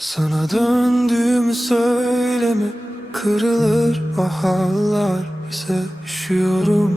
Sana döndüğümü söyleme. Kırılır mahallar ise üşüyorum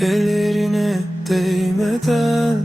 Ellerine değmeden.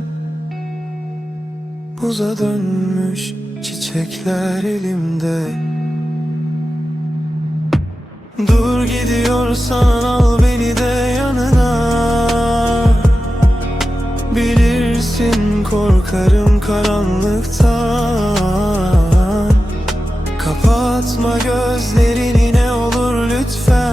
Buza dönmüş çiçekler elimde. Dur gidiyor gidiyorsan al beni de.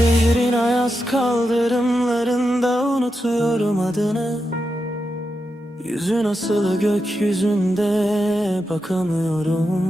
Şehrin ayaz kaldırımlarında unutuyorum adını. Yüzün asılı gökyüzünde bakamıyorum.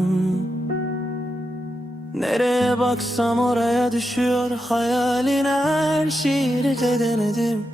Nereye baksam oraya düşüyor hayalin her şiirde denedim.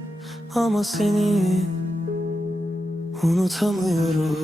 Ama seni unutamıyorum.